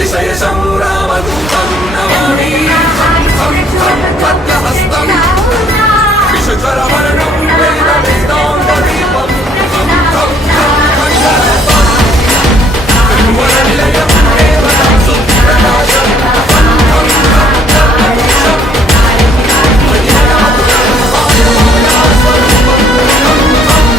అతిశయ సంగ్రామ